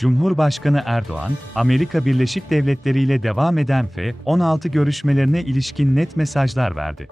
Cumhurbaşkanı Erdoğan, Amerika Birleşik Devletleri ile devam eden F-16 görüşmelerine ilişkin net mesajlar verdi.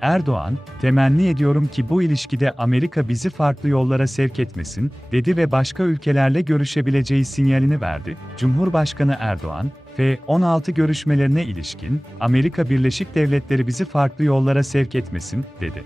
Erdoğan, temenni ediyorum ki bu ilişkide Amerika bizi farklı yollara sevk etmesin, dedi ve başka ülkelerle görüşebileceği sinyalini verdi. Cumhurbaşkanı Erdoğan, F-16 görüşmelerine ilişkin, Amerika Birleşik Devletleri bizi farklı yollara sevk etmesin, dedi.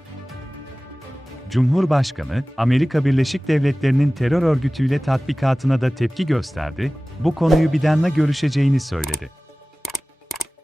Cumhurbaşkanı, Amerika Birleşik Devletleri'nin terör örgütüyle tatbikatına da tepki gösterdi, bu konuyu Biden'la görüşeceğini söyledi.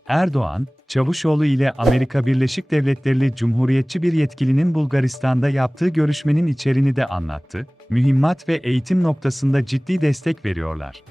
Erdoğan, Çavuşoğlu ile Amerika Birleşik Devletleri'li Cumhuriyetçi bir yetkilinin Bulgaristan'da yaptığı görüşmenin içeriğini de anlattı, mühimmat ve eğitim noktasında ciddi destek veriyorlar.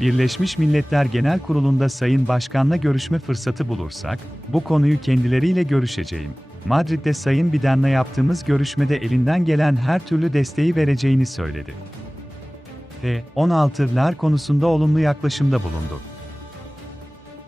Birleşmiş Milletler Genel Kurulu'nda Sayın Başkan'la görüşme fırsatı bulursak, bu konuyu kendileriyle görüşeceğim. Madrid'de Sayın Biden'la yaptığımız görüşmede elinden gelen her türlü desteği vereceğini söyledi. F-16'lar konusunda olumlu yaklaşımda bulundu.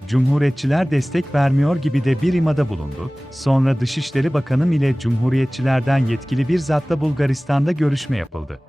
Cumhuriyetçiler destek vermiyor gibi de bir imada bulundu. Sonra Dışişleri Bakanım ile Cumhuriyetçilerden yetkili bir zatla Bulgaristan'da görüşme yapıldı.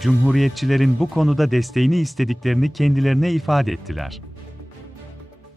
Cumhuriyetçilerin bu konuda desteğini istediklerini kendilerine ifade ettiler.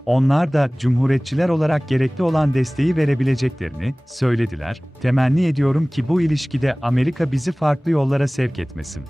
Onlar da Cumhuriyetçiler olarak gerekli olan desteği verebileceklerini söylediler. Temenni ediyorum ki bu ilişkide Amerika bizi farklı yollara sevk etmesin.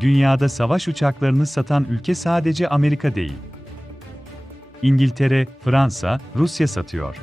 Dünyada savaş uçaklarını satan ülke sadece Amerika değil. İngiltere, Fransa, Rusya satıyor.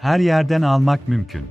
Her yerden almak mümkün.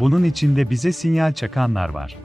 Bunun içinde bize sinyal çakanlar var.